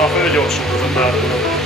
hozzá, fölgyorsult az a tárgyaló.